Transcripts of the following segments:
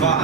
Okay.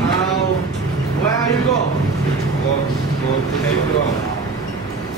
Uh, where you go? Go, go to April.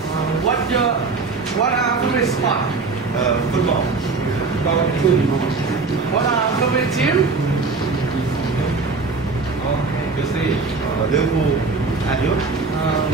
Uh, what your what are favorite sport? Uh, football. What are favorite team? Okay, you see. Uh, Liverpool. And you? Um,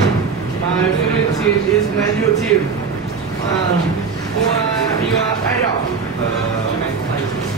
my favorite team is Man U team. Um, who are your idol? Uh,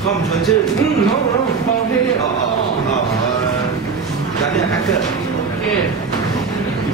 传不传真？嗯，好好好，OK hmm, oh, oh, oh. Uh, Okay.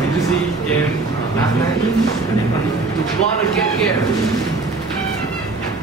Did you see game last night? What a game game.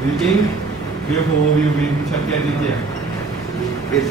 Do you think Liverpool will win champion this year? It's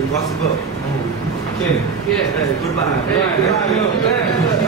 impossible. Oh. Okay. Yeah. Hey, goodbye. Bye, Goodbye. bye. goodbye. goodbye. goodbye.